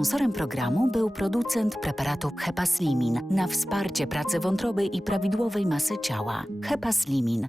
Sponsorem programu był producent preparatu Hepaslimin na wsparcie pracy wątroby i prawidłowej masy ciała. Hepaslimin.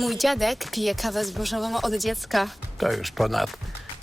Mój dziadek pije kawę zbożową od dziecka. To już ponad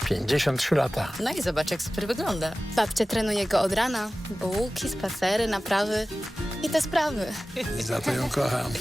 53 lata. No i zobacz, jak super wygląda. Babcia trenuje go od rana. Bułki, spacery, naprawy i te sprawy. Za to ją kocham.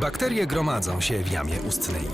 Bakterie gromadzą się w jamie ustnej.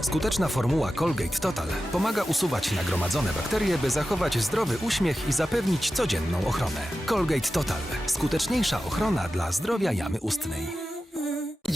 Skuteczna formuła Colgate Total pomaga usuwać nagromadzone bakterie, by zachować zdrowy uśmiech i zapewnić codzienną ochronę. Colgate Total. Skuteczniejsza ochrona dla zdrowia jamy ustnej.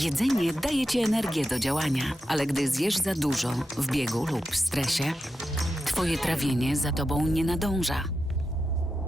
Jedzenie daje ci energię do działania, ale gdy zjesz za dużo w biegu lub stresie, twoje trawienie za tobą nie nadąża.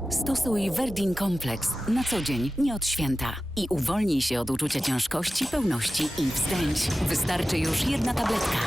Stosuj Verdin Complex na co dzień, nie od święta i uwolnij się od uczucia ciężkości, pełności i wzdęć. Wystarczy już jedna tabletka.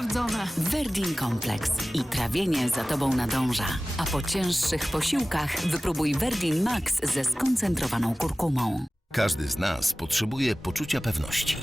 Sprawdzone. Verdin Complex i trawienie za tobą nadąża. A po cięższych posiłkach wypróbuj Verdin Max ze skoncentrowaną kurkumą. Każdy z nas potrzebuje poczucia pewności,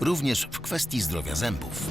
również w kwestii zdrowia zębów.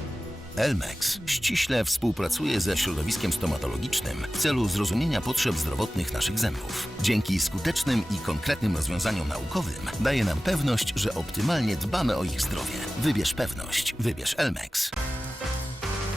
Elmex ściśle współpracuje ze środowiskiem stomatologicznym w celu zrozumienia potrzeb zdrowotnych naszych zębów. Dzięki skutecznym i konkretnym rozwiązaniom naukowym daje nam pewność, że optymalnie dbamy o ich zdrowie. Wybierz pewność, wybierz Elmex.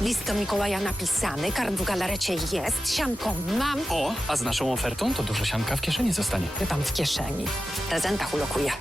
List do Mikołaja napisany, kart w galarecie jest, sianko mam, O, a z naszą ofertą to dużo sianka w kieszeni zostanie. ja tam w kieszeni. W prezentach ulokuję.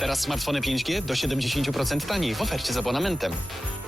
Teraz smartfony 5G do 70% taniej w ofercie z abonamentem.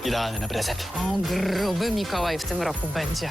Idealny na prezent. O, gruby Mikołaj w tym roku będzie.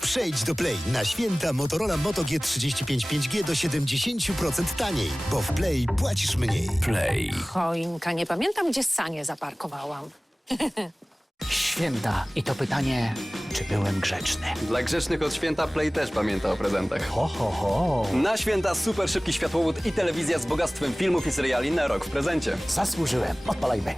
Przejdź do Play. Na święta Motorola Moto G35 5G do 70% taniej, bo w Play płacisz mniej. Play. Choinka, nie pamiętam, gdzie sanie zaparkowałam. Święta i to pytanie, czy byłem grzeczny? Dla grzecznych od święta Play też pamięta o prezentach. Ho, ho, ho. Na święta super szybki światłowód i telewizja z bogactwem filmów i seriali na rok w prezencie. Zasłużyłem. Odpalajmy.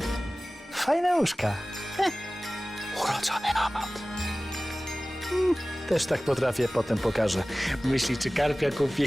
Fajne łóżka. Urodzony amant. Mm, Też tak potrafię, potem pokażę. Myśli, czy karpia kupi.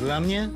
Dla mnie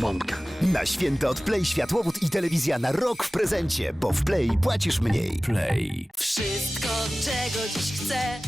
bombka. Na święta od Play światłowód i telewizja na rok w prezencie, bo w Play płacisz mniej. Play. Wszystko, czego dziś chcę.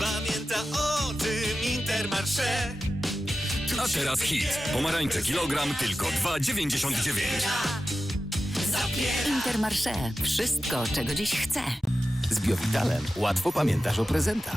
Pamięta o tym Intermarché. A teraz hit. Pomarańcze kilogram tylko 2,99. Intermarché. Wszystko, czego dziś chcę. Z Biovitalem łatwo pamiętasz o prezentach.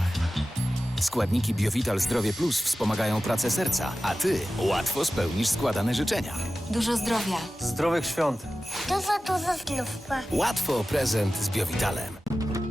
Składniki Biovital Zdrowie Plus wspomagają pracę serca, a ty łatwo spełnisz składane życzenia. Dużo zdrowia. Zdrowych świąt. Dużo, dużo zdrówka. Łatwo o prezent z Biovitalem.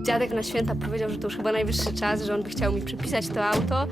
Dziadek na święta powiedział, że to już chyba najwyższy czas, że on by chciał mi przypisać to auto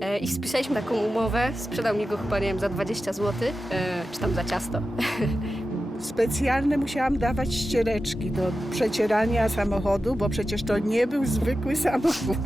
e, i spisaliśmy taką umowę. Sprzedał mi go chyba, nie wiem, za 20 zł, e, czy tam za ciasto. Specjalne musiałam dawać ściereczki do przecierania samochodu, bo przecież to nie był zwykły samochód.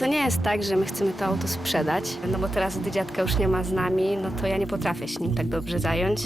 To nie jest tak, że my chcemy to auto sprzedać, no bo teraz, gdy dziadka już nie ma z nami, no to ja nie potrafię się nim tak dobrze zająć.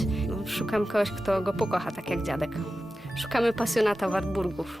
Szukam kogoś, kto go pokocha, tak jak dziadek. Szukamy pasjonata Wartburgów.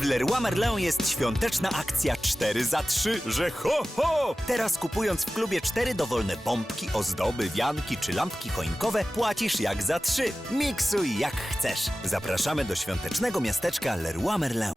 W Leroy Merlin jest świąteczna akcja 4 za 3, że ho, ho! Teraz kupując w klubie 4 dowolne bombki, ozdoby, wianki czy lampki choinkowe, płacisz jak za 3. Miksuj jak chcesz. Zapraszamy do świątecznego miasteczka Leroy Merlin.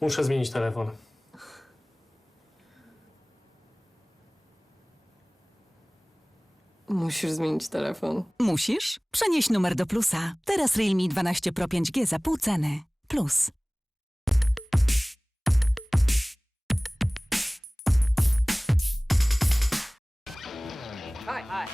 Muszę zmienić telefon. Musisz zmienić telefon. Musisz? Przenieś numer do plusa. Teraz Realme 12 Pro 5G za pół ceny. Plus.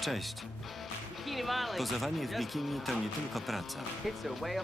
Cześć. Pozowanie w bikini to nie tylko praca.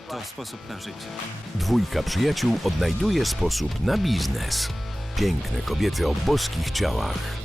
To sposób na życie. Dwójka przyjaciół odnajduje sposób na biznes. Piękne kobiety o boskich ciałach.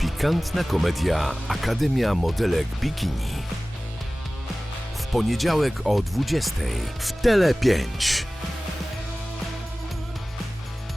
Pikantna komedia Akademia Modelek Bikini. W poniedziałek o 20 w Tele 5.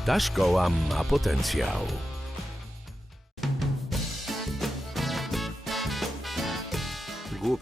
Ta szkoła ma potencjał.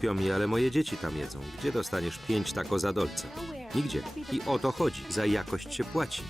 Mi, ale moje dzieci tam jedzą. Gdzie dostaniesz pięć tako za dolce? Nigdzie. I o to chodzi. Za jakość się płaci.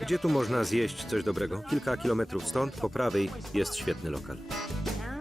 Gdzie tu można zjeść coś dobrego? Kilka kilometrów stąd, po prawej, jest świetny lokal.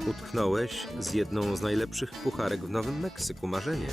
Utknąłeś z jedną z najlepszych pucharek w Nowym Meksyku. Marzenie.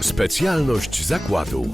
Specjalność zakładu.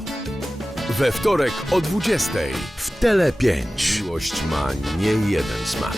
We wtorek o 20 w Tele 5. Miłość ma nie jeden smak.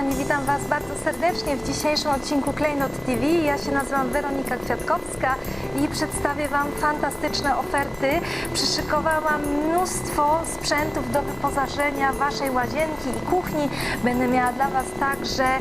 Kochani, witam Was bardzo serdecznie w dzisiejszym odcinku Klejnot TV. Ja się nazywam Weronika Kwiatkowska i przedstawię Wam fantastyczne oferty. Przyszykowałam mnóstwo sprzętów do wyposażenia Waszej łazienki i kuchni. Będę miała dla Was także e,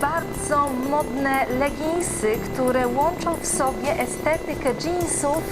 bardzo modne leginsy, które łączą w sobie estetykę jeansów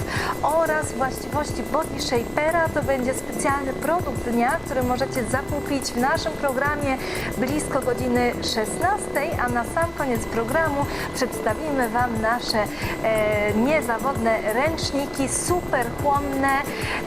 oraz właściwości body shapera. To będzie specjalny produkt dnia, który możecie zakupić w naszym programie blisko godziny 16, a na sam koniec programu przedstawimy Wam nasze e, niezawodne ręczniki, super chłonne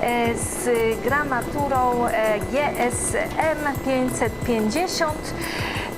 e, z gramaturą e, GSM 550.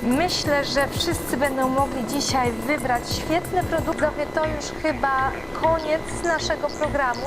Myślę, że wszyscy będą mogli dzisiaj wybrać świetny produkt. To już chyba koniec naszego programu.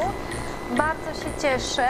Bardzo się cieszę,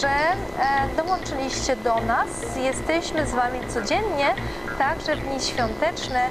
że e, dołączyliście do nas. Jesteśmy z Wami codziennie, także w dni świąteczne.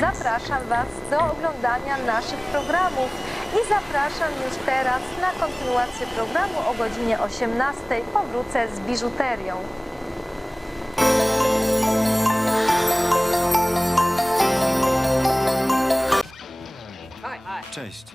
Zapraszam Was do oglądania naszych programów i zapraszam już teraz na kontynuację programu o godzinie 18. Powrócę z biżuterią. Cześć.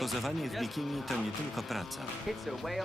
Pozowanie w bikini to nie tylko praca.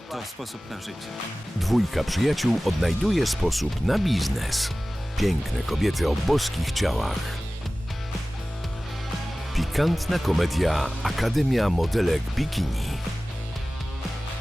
To sposób na życie. Dwójka przyjaciół odnajduje sposób na biznes. Piękne kobiety o boskich ciałach. Pikantna komedia Akademia Modelek Bikini.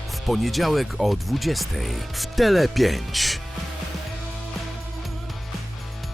W poniedziałek o 20 w Tele 5.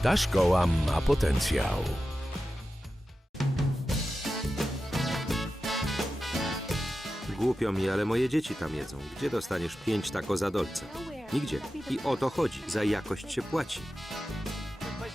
Ta szkoła ma potencjał. Mi, ale moje dzieci tam jedzą. Gdzie dostaniesz pięć tako za dolce? Nigdzie. I o to chodzi. Za jakość się płaci.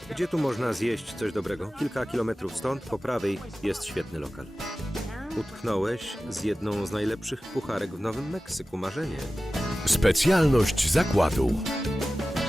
Gdzie tu można zjeść coś dobrego? Kilka kilometrów stąd, po prawej, jest świetny lokal. Utknąłeś z jedną z najlepszych pucharek w Nowym Meksyku. Marzenie. Specjalność zakładu.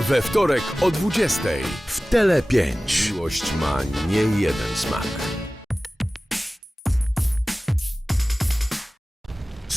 We wtorek o 20 w Tele 5. Miłość ma nie jeden smak.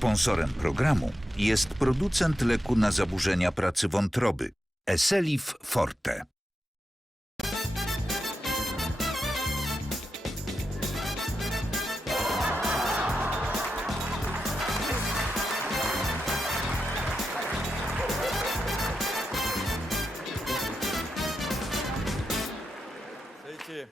Sponsorem programu jest producent leku na zaburzenia pracy wątroby Eselif Forte.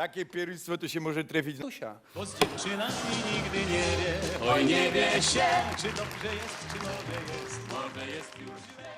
Takie pierwstwo to się może trafić Zosia. Bo z dziewczynami nigdy nie wie, oj nie wie się, czy dobrze jest, czy może jest, może jest już źle.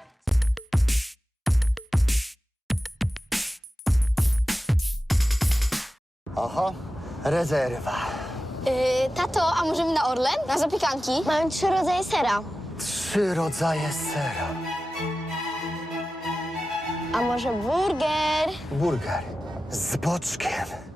Oho, rezerwa. Yy, tato, a możemy na Orlen? Na zapiekanki? Mamy trzy rodzaje sera. Trzy rodzaje sera. A może burger? Burger z boczkiem.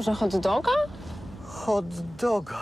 Może hot doga? Hot doga.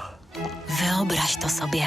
Wyobraź to sobie.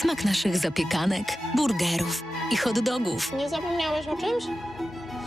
Smak naszych zapiekanek, burgerów i hot dogów. Nie zapomniałeś o czymś?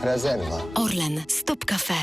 Rezerwa. Orlen, stop cafe.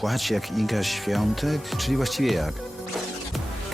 Płać jak Iga Świątek, czyli właściwie jak?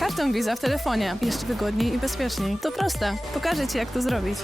Kartą Visa w telefonie. Jeszcze wygodniej i bezpieczniej. To proste. Pokażę Ci, jak to zrobić.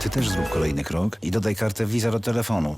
Ty też zrób kolejny krok i dodaj kartę Visa do telefonu.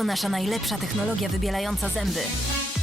To nasza najlepsza technologia wybielająca zęby.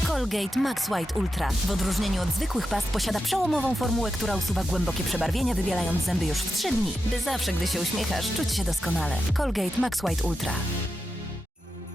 Colgate Max White Ultra w odróżnieniu od zwykłych past posiada przełomową formułę, która usuwa głębokie przebarwienia, wybielając zęby już w 3 dni, by zawsze, gdy się uśmiechasz, czuć się doskonale. Colgate Max White Ultra.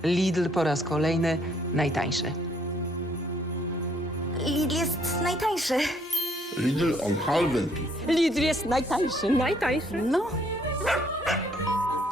Lidl po raz kolejny najtańszy. Lidl jest najtańszy. Lidl on halben Lidl jest najtańszy. Najtańszy? No.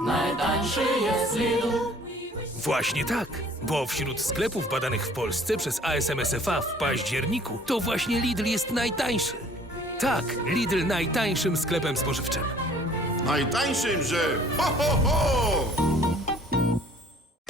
Najtańszy jest Lidl. Właśnie tak, bo wśród sklepów badanych w Polsce przez ASMSFA w październiku to właśnie Lidl jest najtańszy. Tak, Lidl najtańszym sklepem spożywczym. Najtańszym, że ho, ho, ho!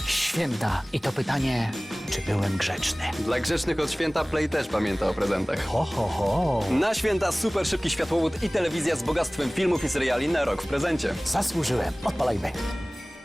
Święta. I to pytanie, czy byłem grzeczny? Dla grzecznych od święta Play też pamięta o prezentach. Ho, ho, ho. Na święta super szybki światłowód i telewizja z bogactwem filmów i seriali na rok w prezencie. Zasłużyłem. Odpalajmy.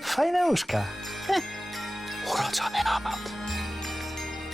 Fajne łóżka. Amant.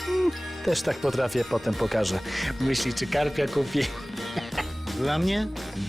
Mm, Też tak potrafię, potem pokażę. Myśli, czy karpia kupi. Dla mnie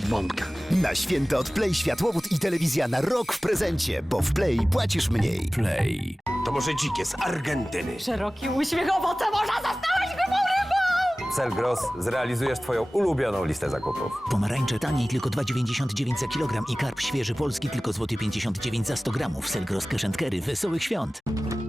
bombka. Na święta od Play światłowód i telewizja na rok w prezencie, bo w Play płacisz mniej. Play. To może dzikie z Argentyny. Szeroki uśmiech owoce morza, zastałeś go rybą! Selgros, zrealizujesz twoją ulubioną listę zakupów. Pomarańcze taniej tylko 2,99 za kilogram i karp świeży polski tylko złoty 59 za 100 gramów. Selgros Cash. Wesołych świąt.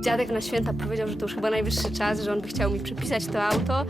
Dziadek na święta powiedział, że to już chyba najwyższy czas, że on by chciał mi przypisać to auto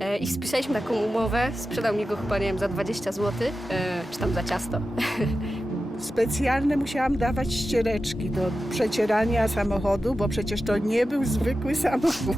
e, i spisaliśmy taką umowę. Sprzedał mi go chyba, nie wiem, za 20 zł, e, czy tam za ciasto. Specjalne musiałam dawać ściereczki do przecierania samochodu, bo przecież to nie był zwykły samochód.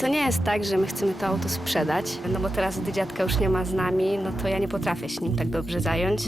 To nie jest tak, że my chcemy to auto sprzedać, no bo teraz, gdy dziadka już nie ma z nami, no to ja nie potrafię się nim tak dobrze zająć.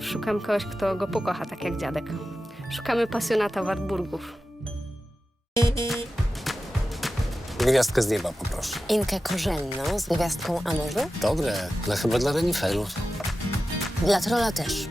Szukam kogoś, kto go pokocha, tak jak dziadek. Szukamy pasjonata Wartburgów. Gwiazdkę z nieba poproszę. Inkę korzenną z gwiazdką Amorzu. Dobre, dla chyba dla reniferów. Dla trola też.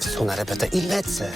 Są na repetę i lecę.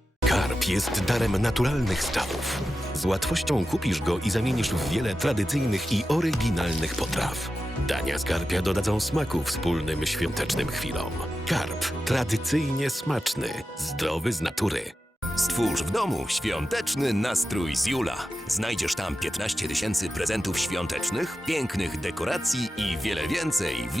Karp jest darem naturalnych stawów. Z łatwością kupisz go i zamienisz w wiele tradycyjnych i oryginalnych potraw. Dania z karpia dodadzą smaku wspólnym świątecznym chwilom. Karp. Tradycyjnie smaczny. Zdrowy z natury. Stwórz w domu świąteczny nastrój z Jula. Znajdziesz tam 15 tysięcy prezentów świątecznych, pięknych dekoracji i wiele więcej w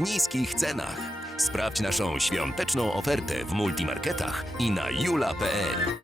niskich cenach. Sprawdź naszą świąteczną ofertę w multimarketach i na jula.pl.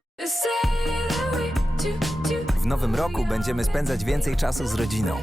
W nowym roku będziemy spędzać więcej czasu z rodziną.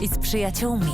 I z przyjaciółmi.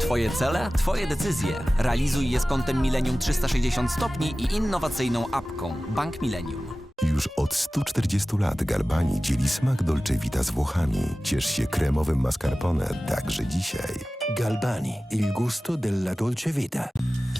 Twoje cele, Twoje decyzje. Realizuj je z kątem Millennium 360 stopni i innowacyjną apką Bank Millennium. Już od 140 lat Galbani dzieli smak Dolce Vita z Włochami. Ciesz się kremowym mascarpone także dzisiaj. Galbani, il gusto della dolce vita.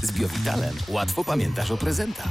Z Biovitalem łatwo pamiętasz o prezentach.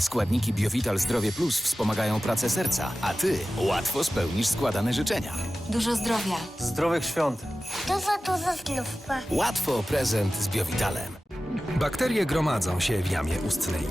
Składniki Biovital Zdrowie Plus wspomagają pracę serca, a ty łatwo spełnisz składane życzenia. Dużo zdrowia. Zdrowych świąt. Dużo, dużo zdrówka. Łatwo prezent z Biovitalem. Bakterie gromadzą się w jamie ustnej.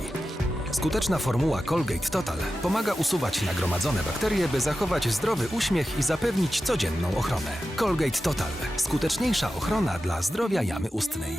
Skuteczna formuła Colgate Total pomaga usuwać nagromadzone bakterie, by zachować zdrowy uśmiech i zapewnić codzienną ochronę. Colgate Total. Skuteczniejsza ochrona dla zdrowia jamy ustnej.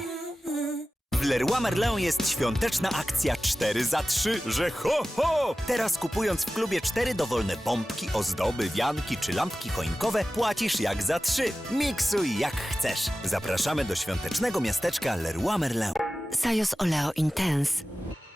W Leroy Merlin jest świąteczna akcja 4 za 3, że ho, ho! Teraz kupując w klubie 4 dowolne bombki, ozdoby, wianki czy lampki choinkowe, płacisz jak za 3. Miksuj jak chcesz. Zapraszamy do świątecznego miasteczka Leroy Merlin. Sajos Oleo Intense.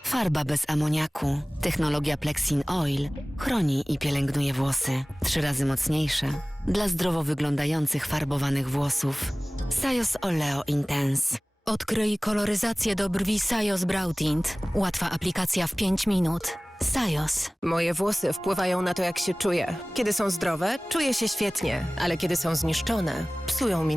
Farba bez amoniaku. Technologia Plexin Oil. Chroni i pielęgnuje włosy. Trzy razy mocniejsze. Dla zdrowo wyglądających farbowanych włosów. Sajos Oleo Intense. Odkryj koloryzację do brwi Sajos Brow Tint. Łatwa aplikacja w 5 minut. Sajos. Moje włosy wpływają na to, jak się czuję. Kiedy są zdrowe, czuję się świetnie, ale kiedy są zniszczone, psują mi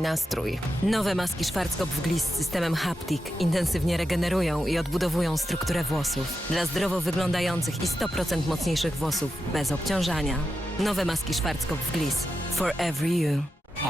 nastrój. Nowe maski Schwarzkopf w Gliss z systemem Haptic intensywnie regenerują i odbudowują strukturę włosów. Dla zdrowo wyglądających i 100% mocniejszych włosów bez obciążania. Nowe maski Schwarzkopf w Gliss. For every you.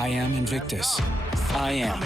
I am Invictus. I am.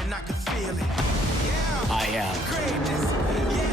I am.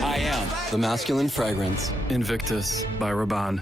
I am. The masculine fragrance. Invictus by Raban.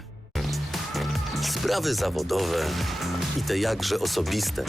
Sprawy zawodowe i te jakże osobiste.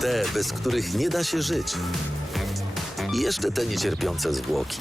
Te, bez których nie da się żyć. I jeszcze te niecierpiące zwłoki.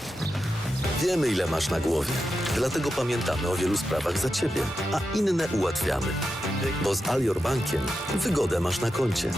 Wiemy, ile masz na głowie, dlatego pamiętamy o wielu sprawach za ciebie, a inne ułatwiamy. Bo z Alior Bankiem wygodę masz na koncie.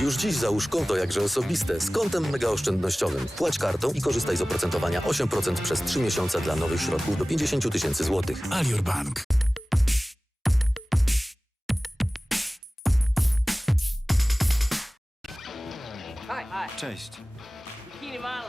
Już dziś załóż konto jakże osobiste z kontem megaoszczędnościowym. Płać kartą i korzystaj z oprocentowania 8% przez 3 miesiące dla nowych środków do 50 tysięcy złotych. Alior Bank. Cześć.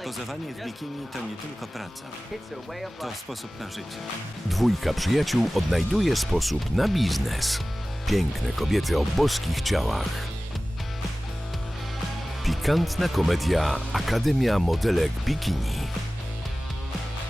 Pozowanie w bikini to nie tylko praca, to sposób na życie. Dwójka przyjaciół odnajduje sposób na biznes. Piękne kobiety o boskich ciałach. Pikantna komedia Akademia Modelek Bikini.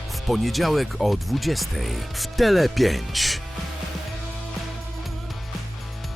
W poniedziałek o 20 w Tele 5.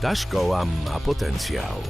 Ta szkoła ma potencjał.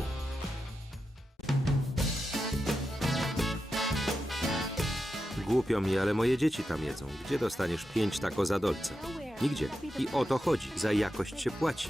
Głupio mi, ale moje dzieci tam jedzą. Gdzie dostaniesz pięć tako za dolce? Nigdzie. I o to chodzi. Za jakość się płaci.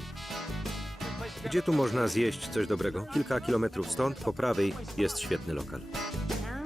Gdzie tu można zjeść coś dobrego? Kilka kilometrów stąd, po prawej, jest świetny lokal.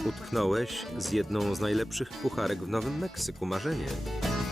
Utknąłeś z jedną z najlepszych kucharek w Nowym Meksyku. Marzenie.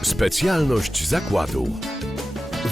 Specjalność zakładu.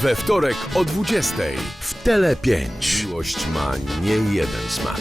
We wtorek o 20 w Tele 5. Miłość ma nie jeden smak.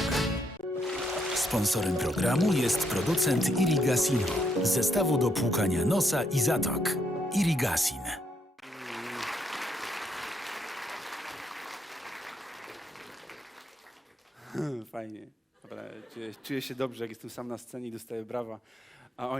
Sponsorem programu jest producent Irigasino, zestawu do płukania nosa i zatok. Irigasin. Fajnie. Dobra, czuję, się dobrze, jak jestem sam na scenie i dostaję brawa. A oni